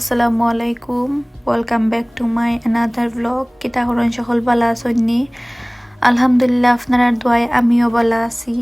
আসসালামু আলাইকুম welcome back to my another blog কিতা করেন সকল বালা আসন্নি আলহামদুলিল্লাহ, আপনার দোয়ায় আমিও বালা আছি।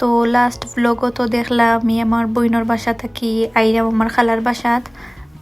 তো লাস্ট ব্লগও তো দেখলাম, আমি আমার বইনর বাসা থাকি, আইরাম আমার খালার বাসাত।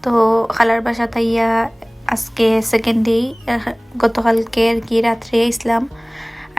তো খালার বাসা তাইয়া আজকে সেকেন্ড ডে গতকালকে আর কি রাত্রে ইসলাম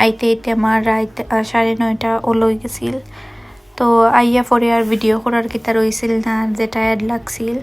আইতে আইতে আমার রাত সাড়ে নয়টা ওলই গেছিল। তো আইয়া পরে আর ভিডিও করার কিতা রয়েছিল না, যেটা টায়ার্ড লাগছিল।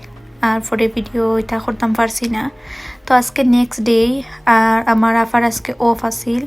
আর পরে ভিডিও এটা করতাম পারছি না। তো আজকে নেক্সট ডে আর আমার আফার আজকে অফ আছিল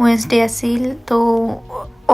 ওয়েন্সডে আছিল, তো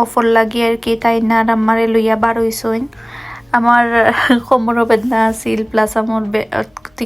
অফর লাগি আর কি, তাই না আমারে লইয়া বার হইসইন। আমার কোমরও বেদনা আছিল প্লাস আমার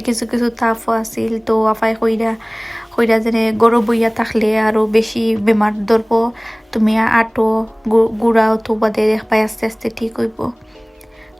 কিছু কিছু তাফও আছিল, তো আফাই কইরা কইরা যেনে গরু বইয়া থাকলে আরও বেশি বেমার ধরব, তুমি আটো গুড়াও তো বাদে দেখবাই আস্তে আস্তে ঠিক হইব।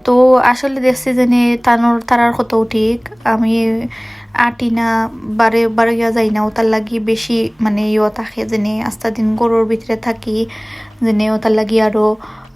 তো আসলে দেখছি যেনে তানোর তারার কতও ঠিক আমি আটি না বারে বারে ইয়া যাই না। ওটার লাগি বেশি মানে ইয়ে থাকে যেনে আস্তা দিন গরুর ভিতরে থাকি যেনে ওটার লাগি আরও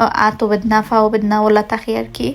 আহ, আতো বেদনা ফাও বেদনা ওলা থাকে আর কি।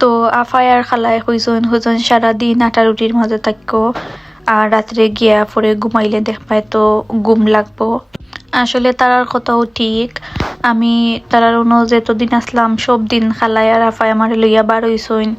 তো আফাই আর খালাই হইজন হইজন সারাদিন আটা রুটির মাঝে থাকো আর রাত্রে গিয়া পরে ঘুমাইলে দেখবাই তো ঘুম লাগবো। আসলে তারার কথাও ঠিক। আমি তারার অন্য যেতদিন আসলাম, সব দিন খালাই আর আফাই আমার লইয়া বার হইসইন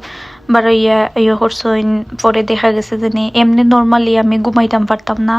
বার হইয়া ইয়ে করছইন পরে দেখা গেছে যে এমনি নর্মালি আমি ঘুমাইতাম পারতাম না।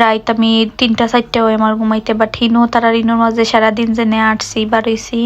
রাইত আমি তিনটা চারটা হয় আমার ঘুমাইতে বাট হিনো তারার ইনোর মাঝে সারাদিন জেনে আটছি বার হইছি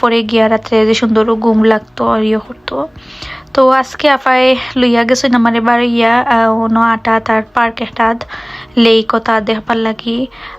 পরে গিয়া রাত্রে যে সুন্দর ঘুম লাগতো আর ইয়ে করতো। তো আজকে আফাই লইয়া গেছেন আমার এবার ইয়া অন্য আটা তার পার্ক এটাত লেই কথা দেখবার লাগি।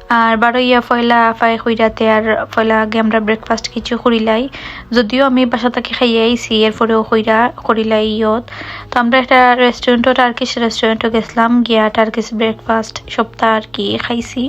আর বারো ইয়া ফয়লা আফাই খুইরাতে আর ফয়লা আগে আমরা ব্রেকফাস্ট কিছু করিলাই যদিও আমি বাসা থেকে খাইয়ে আইছি এরপরেও খুঁড়া করিলাই ইয়ত। তো আমরা একটা রেস্টুরেন্টও টার্কিশ রেস্টুরেন্টও গেছিলাম। গিয়া টার্কিশ ব্রেকফাস্ট সপ্তাহ আর কি খাইছি।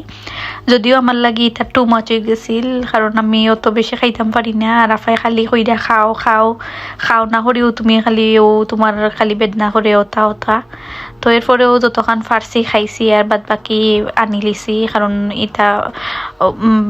যদিও আমার লাগি এটা টু মাচ হয়ে গেছিল, কারণ আমি অত বেশি খাইতাম পারি না। আর আফাই খালি কইরা খাও খাও খাও না করেও তুমি খালি ও তোমার খালি বেদনা করে ওতা ওতা। তো এরপরেও যতক্ষণ ফার্সি খাইছি আর বাদ বাকি আনি লিছি, কারণ এটা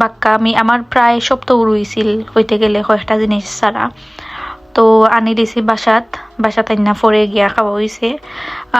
বাক্কা আমি, আমার প্রায় সপ্তাহ রুইছিল হইতে গেলে কয়েকটা জিনিস ছাড়া। তো আনি দিছি বাসাত বাসাত আইনা পরে গিয়া খাওয়া হইছে।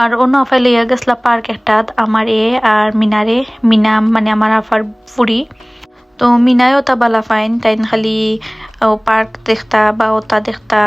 আর অন্য আফাই লইয়া গেছলা পার্ক একটাত, আমার এ আর মিনারে মিনা মানে আমার আফার ফুরি তো মিনায়ও তা বালা ফাইন, তাইন খালি পার্ক দেখতা বা ওটা দেখতা,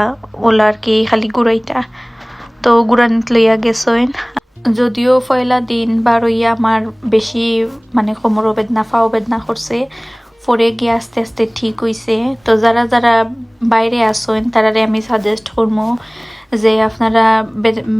ওলা আর কি খালি ঘুরাইতা। তো ঘুরানিত লইয়া গেছইন। যদিও পয়লা দিন বারইয়া আমার বেশি মানে কোমরও বেদনা ফাও বেদনা করছে পরে গিয়ে আস্তে আস্তে ঠিক হইছে? তো যারা যারা বাইরে আসেন, তারারে আমি সাজেস্ট করব যে আপনারা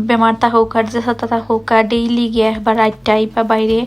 বেমার থাকুক আর যে সাথে থাকুক, আর ডেইলি গিয়ে একবার আটটাই বা বাইরে,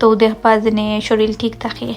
তো দেখবা যেনে শরীর ঠিক থাকে।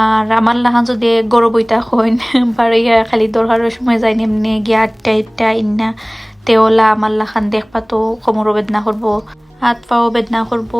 আর আমার লাহান যদি গরু বইতা হইন বাড়িয়া খালি দরকারের সময় যাই এমনি গিয়ে আটটা আটটা ইন্না তেওলা আমার লাখান দেখবা তো কোমরও বেদনা করব, হাত পাও বেদনা করব,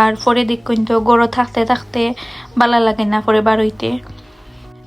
আর পরে দিক কিন্তু গরু থাকতে থাকতে বালা লাগে না করে বারইতে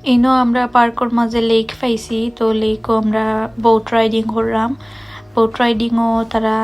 ইনো আমরা পার্কর মাঝে লেক পাইছি, তো লেকও আমরা বোট রাইডিং করলাম। বোট রাইডিংও তারা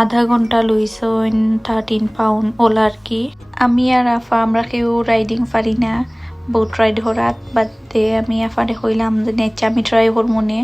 আধা ঘণ্টা লইছেন থার্টিন পাউন্ড ওলা আর কি। আমি আর আফা, আমরা কেউ রাইডিং পারি না বোট রাইড হরাত বাদে আমি আফারে হইলাম যে নেচা আমি ট্রাই হরমোনে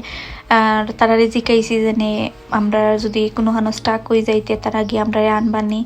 আর তারারে জিকাইছি যেনে আমরা যদি কোনো হানো স্টাক হয়ে যাইতে, তারা গিয়ে আমরা আনবানি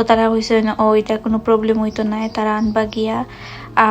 তো তারা হয়েছে ও, এটা কোনো প্রবলেম হইতো নাই, তারা আনবা গিয়া।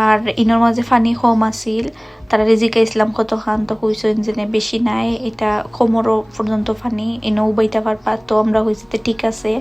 আর ইনোর মাঝে ফানি কম আছিল। তারা রিজিকা ইসলাম কত খান, তো হইছেন যে বেশি নাই, এটা কোমরও পর্যন্ত ফানি, এনে উবাইতে পারবা। তো আমরা হয়েছে তো ঠিক আছে।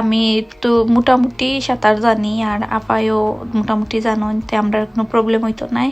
আমি তো মোটামুটি সাঁতার জানি, আর আপায়ও মোটামুটি জানো তে আমরা কোনো প্রবলেম হইতো নাই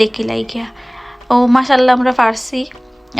দেখিলাই গিয়া ও মাসাল্লাহ আমরা পারছি।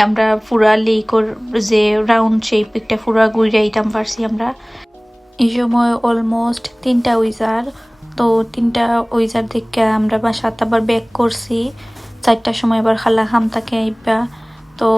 আমরা পুরা লেকর যে রাউন্ড শেপ একটা পুরা ঘুরে আইতাম, পারছি আমরা। এই সময় অলমোস্ট তিনটা উইজার তো তিনটা উইজার দেখে আমরা বাসাত আবার ব্যাক করছি। চারটার সময় আবার খালা খাম থাকে আইবা তো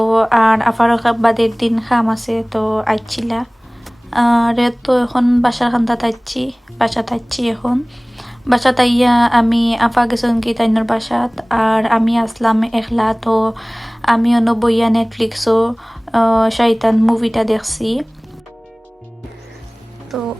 আর আবার বাদের দিন খাম আছে, তো আইছিলা আর তো এখন বাসার খান্তা তাইছি বাসা তাইছি এখন। বাসা তাইয়া আমি আফা গেছেন কি তাইনোর বাসাত, আর আমি আসলাম একলা, তো আমি অন্য বইয়া নেটফ্লিক্সও শৈতান মুভিটা দেখছি।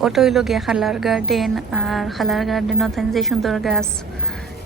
ওটা হইল গিয়া খালার গার্ডেন আর খালার গার্ডেনত যে সুন্দর গাছ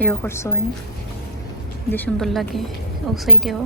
ইয়ে করছেন যে সুন্দর লাগে, ও সাইডেও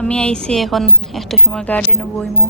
আমি আইছি এখন, একটা সময় গার্ডেনে বইমু,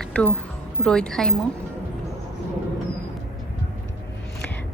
একটু রোদ খাইমু।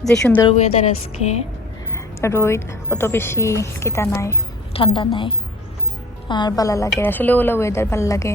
যে সুন্দর ওয়েদার আজকে, রোদ অত বেশি কিতা নাই, ঠান্ডা নাই। আর ভালো লাগে, আসলে ওলা ওয়েদার ভালো লাগে।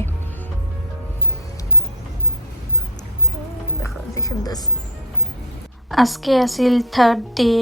আজকে আছিল থার্ড ডে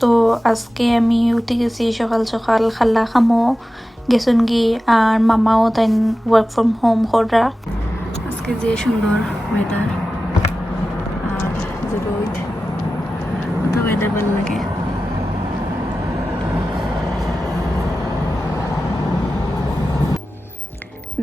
তো আজকে আমি উঠে গেছি সকাল সকাল খাল্লা খামো, গেছুন গি আর মামাও তাই ওয়ার্ক ফ্রম হোম করা আজকে যে সুন্দর ওয়েদার আর যে রোদ ওয়েদার ভালো লাগে।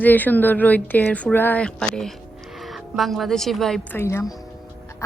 যে সুন্দর রোদের পুরা একবারে বাংলাদেশি ভাইব পাইলাম।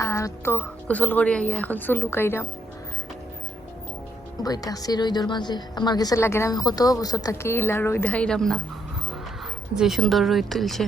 আর তো গোসল করে আইয়া এখন চুল লুকাইলাম। বইটা আছি রইদর মাঝে। আমার কাছে লাগে না, আমি কত বছর থাকি ইলা রই দেখাইলাম না, যে সুন্দর রই তুলছে।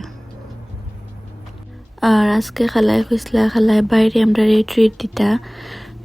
আর আজকে খালায় খুঁজলা খালায় বাইরে আমরা ট্রিট দিতা।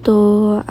তো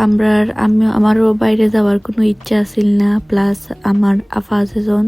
আমরা আমি, আমারও বাইরে যাওয়ার কোনো ইচ্ছা আছিল না প্লাস আমার আফা যেজন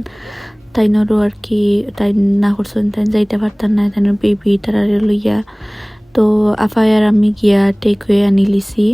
তাইনরও আর কি তাই না করছেন তাই যাইতে পারতাম না তাই বেবি তারা লইয়া। তো আফাই আর আমি গিয়া টেক হয়ে আনি লিছি।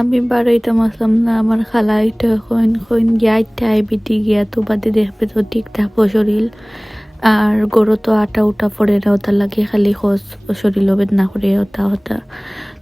আমি বাড়াইতাম মাসলাম না আমার খালা এটা হইন হইন গিয়া, আইতে আইবিটি গিয়া, তো বাদে দেখবে তো ঠিক থাকব শরীর আর গরু তো আটা উটা না ওটা লাগে খালি খোঁজ, শরীর বেদনা করে ওটা ওটা।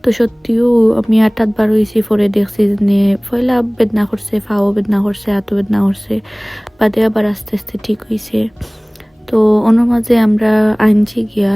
তো সত্যিও আমি আটাত বার হয়েছি পরে দেখছি যে পয়লা বেদনা করছে, ফাও বেদনা করছে হাতও বেদনা করছে, বাদে আবার আস্তে আস্তে ঠিক হয়েছে তো ওনার মাঝে আমরা আনছি গিয়া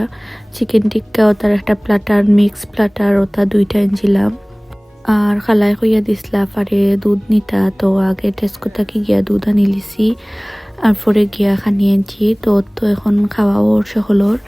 চিকেন টিক্কা, ওটার একটা প্লাটার, মিক্স প্লাটার, ওটা দুইটা আনছিলাম। আর খালাই কইয়া দিছিলা পারে দুধ নিতা, তো আগে টেস্কো থাকি গিয়া দুধ আনি লিছি। আর পরে গিয়া খানি আনছি। তো তো এখন খাওয়াও সকলের।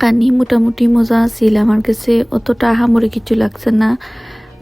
কানি মোটামুটি মজা আছিল। আমার কাছে অতটা আহামরি কিছু লাগছে না।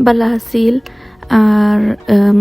বালা আছিল। আর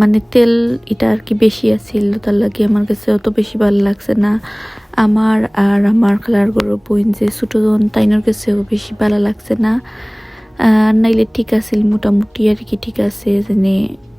মানে তেল এটা আর কি বেশি আছিল। তার লাগে আমার কাছে অত বেশি ভালো লাগছে না। আমার আর আমার খালার গরু বইন যে ছোটো জন তাইনের কাছেও বেশি ভালো লাগছে না। নাইলে ঠিক আছিল। মোটামুটি আর কি ঠিক আছে। যেনে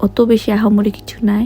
অত বেশি আহামরি কিছু নাই।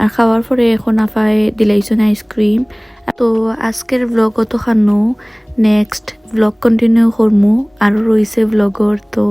আর খাওয়ার পরে এখন আফায় দিলাইছেন আইসক্রিম তো আজকের ব্লগ অত খানো। নেক্সট ব্লগ কন্টিনিউ করমু। আরও রয়েছে ব্লগর তো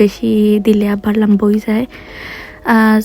বেশি দিলে আবার লাম্বই যায়।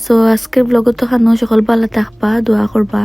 সো আজকের ব্লগত খানো। সকল ভালো থাকবা, দোয়া করবা।